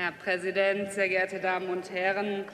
Herr Präsident, sehr geehrte Damen und Herren!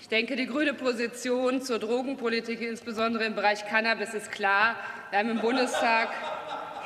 Ich denke, die grüne Position zur Drogenpolitik, insbesondere im Bereich Cannabis, ist klar. Wir haben im Bundestag,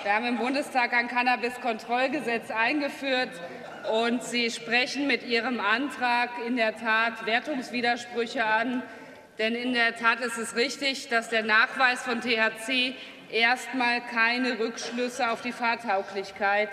wir haben im Bundestag ein Cannabis-Kontrollgesetz eingeführt. Und Sie sprechen mit Ihrem Antrag in der Tat Wertungswidersprüche an. Denn in der Tat ist es richtig, dass der Nachweis von THC erstmal keine Rückschlüsse auf die Fahrtauglichkeit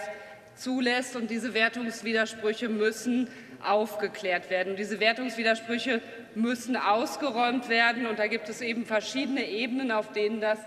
zulässt. Und diese Wertungswidersprüche müssen aufgeklärt werden. Diese Wertungswidersprüche müssen ausgeräumt werden. Und da gibt es eben verschiedene Ebenen, auf denen das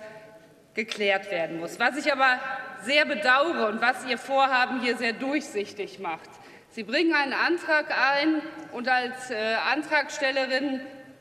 geklärt werden muss. Was ich aber sehr bedauere und was Ihr Vorhaben hier sehr durchsichtig macht. Sie bringen einen Antrag ein, und als äh, Antragstellerin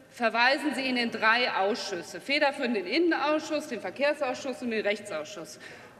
verweisen Sie ihn in drei Ausschüsse, federführend den Innenausschuss, den Verkehrsausschuss und den Rechtsausschuss.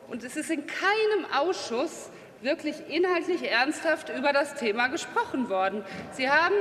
Und es ist in keinem Ausschuss wirklich inhaltlich ernsthaft über das Thema gesprochen worden. Sie haben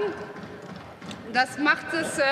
das macht es äh,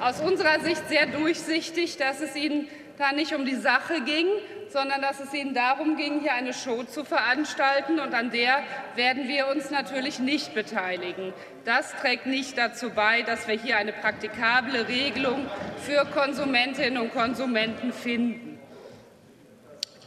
aus unserer Sicht sehr durchsichtig, dass es Ihnen da nicht um die Sache ging, sondern dass es Ihnen darum ging, hier eine Show zu veranstalten. Und an der werden wir uns natürlich nicht beteiligen. Das trägt nicht dazu bei, dass wir hier eine praktikable Regelung für Konsumentinnen und Konsumenten finden.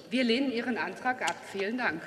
Wir lehnen Ihren Antrag ab. Vielen Dank.